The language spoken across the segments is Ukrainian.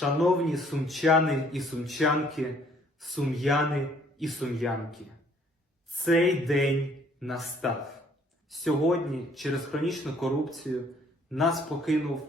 Шановні сумчани і сумчанки, сум'яни і сум'янки, цей день настав. Сьогодні через хронічну корупцію нас покинув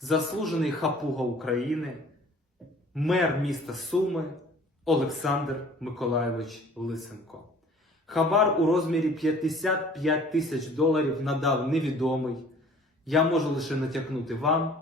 заслужений хапуга України, мер міста Суми Олександр Миколайович Лисенко. Хабар у розмірі 55 тисяч доларів надав невідомий. Я можу лише натякнути вам,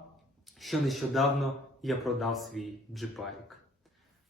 що нещодавно я продав свій джипарік.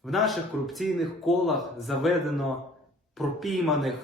В наших корупційних колах заведено пропійманих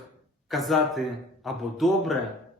казати або добре,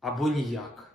або ніяк.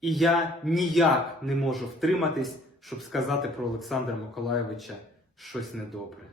І я ніяк не можу втриматись, щоб сказати про Олександра Миколайовича щось недобре.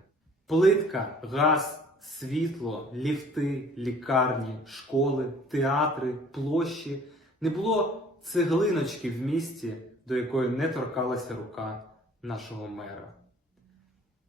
Плитка, газ, світло, ліфти, лікарні, школи, театри, площі не було цеглиночки в місті, до якої не торкалася рука нашого мера.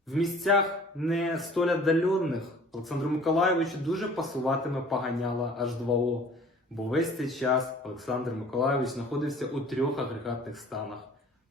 В місцях не столь віддалених Олександру Миколайовичу дуже пасуватиме поганяла H2O, бо весь цей час Олександр Миколайович знаходився у трьох агрегатних станах,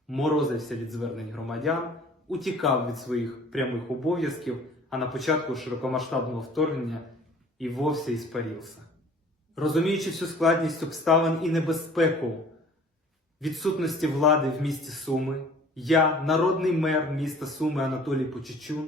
морозився від звернень громадян, утікав від своїх прямих обов'язків, а на початку широкомасштабного вторгнення і вовсе іспарівся. Розуміючи всю складність обставин і небезпеку відсутності влади в місті Суми, я, народний мер міста Суми Анатолій Почечун,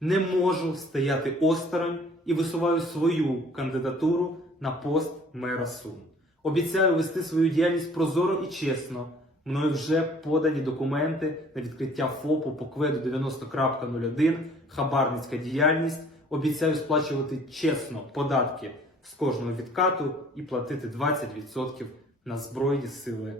не можу стояти осторонь і висуваю свою кандидатуру на пост мера Сум. Обіцяю вести свою діяльність прозоро і чесно. Мною вже подані документи на відкриття ФОПу по кведу 90.01, хабарницька діяльність. Обіцяю сплачувати чесно податки з кожного відкату і платити 20% на Збройні Сили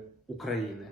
України.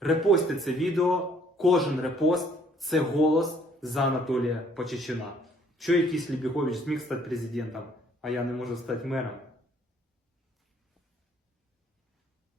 Репости це відео, кожен репост це голос за Анатолія Почечина. Що якийсь Лібігович зміг стати президентом, а я не можу стати мером?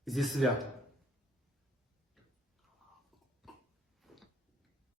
Зі святом!